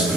I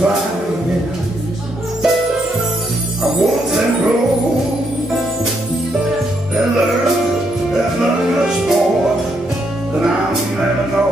want them grow and learn and learn much more than I'll never know.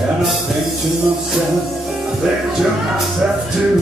And I think to myself, I think to myself too,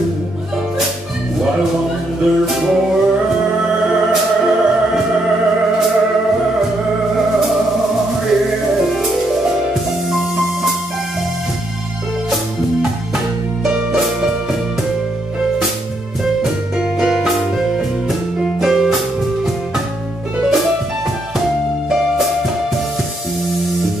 what a wonderful world.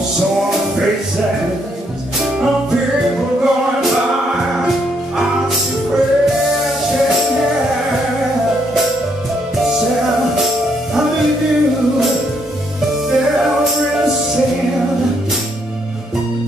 I want some faces of people going by. I see fresh hair Say, how do you do? They're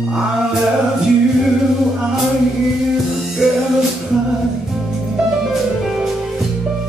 I love you, I hear girls crying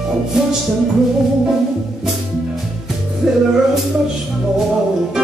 I watch them grow, they learn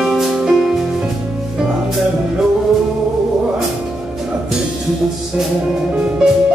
much more.